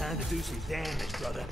Time to do some damage, brother.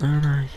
Anaj.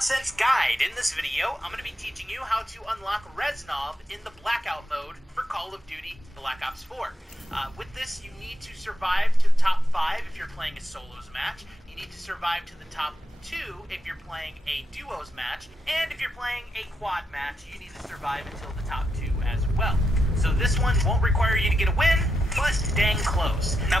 No-nonsense guide. In this video, I'm going to be teaching you how to unlock Reznov in the Blackout mode for Call of Duty Black Ops 4. Uh, with this, you need to survive to the top 5 if you're playing a solos match. You need to survive to the top 2 if you're playing a duos match. And if you're playing a quad match, you need to survive until the top 2 as well. So this one won't require you to get a win, but dang close. Now,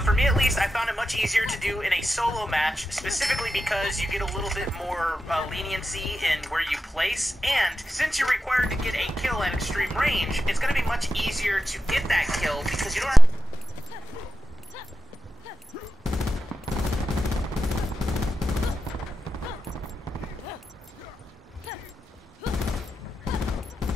for me at least, I found it much easier to do in a solo match, specifically because you get a little bit more uh, leniency in where you place, and since you're required to get a kill at extreme range, it's going to be much easier to get that kill because you don't have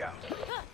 Blackout.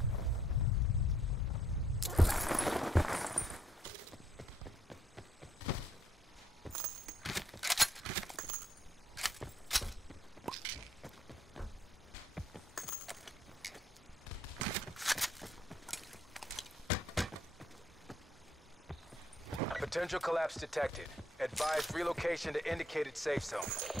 Potential collapse detected. Advise relocation to indicated safe zone.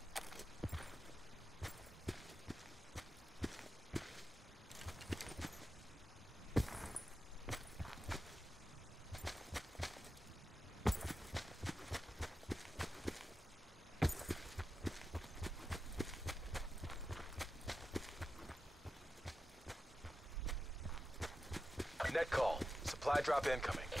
Net call. Supply drop incoming.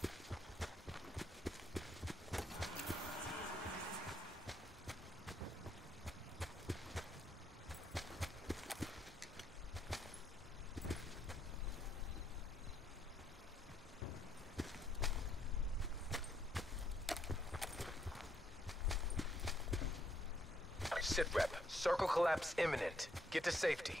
Sit rep. Circle collapse imminent. Get to safety.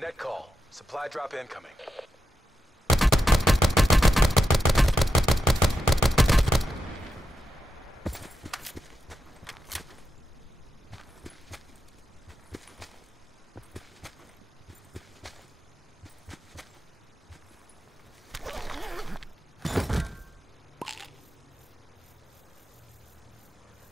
Net call. Supply drop incoming.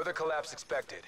Further collapse expected.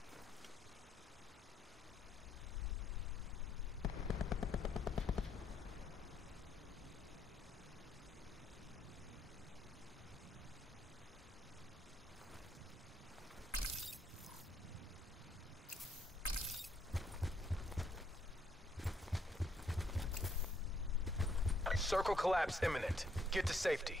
Circle collapse imminent. Get to safety.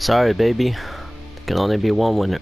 Sorry, baby. There can only be one winner.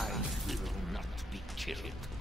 I will not be killed.